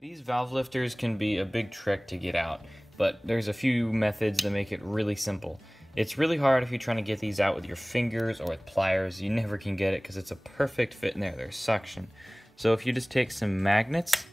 These valve lifters can be a big trick to get out, but there's a few methods that make it really simple. It's really hard if you're trying to get these out with your fingers or with pliers. You never can get it because it's a perfect fit in there. There's suction. So if you just take some magnets,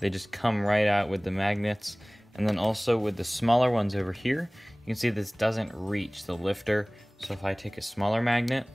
they just come right out with the magnets. And then also with the smaller ones over here, you can see this doesn't reach the lifter. So if I take a smaller magnet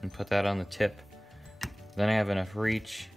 and put that on the tip, then I have enough reach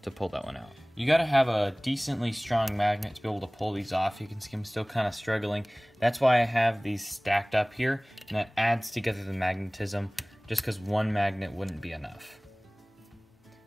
to pull that one out. You gotta have a decently strong magnet to be able to pull these off. You can see I'm still kind of struggling. That's why I have these stacked up here, and that adds together the magnetism, just because one magnet wouldn't be enough.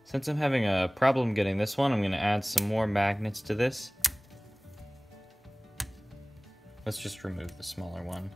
Since I'm having a problem getting this one, I'm gonna add some more magnets to this. Let's just remove the smaller one.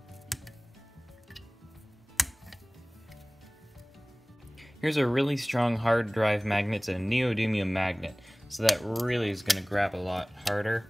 Here's a really strong hard drive magnet, it's a neodymium magnet. So that really is gonna grab a lot harder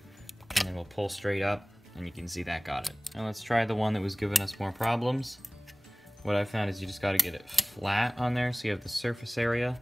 and then we'll pull straight up and you can see that got it. Now let's try the one that was giving us more problems. What I found is you just gotta get it flat on there so you have the surface area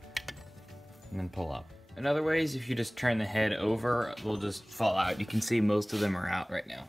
and then pull up. Another way is if you just turn the head over, they'll just fall out. You can see most of them are out right now.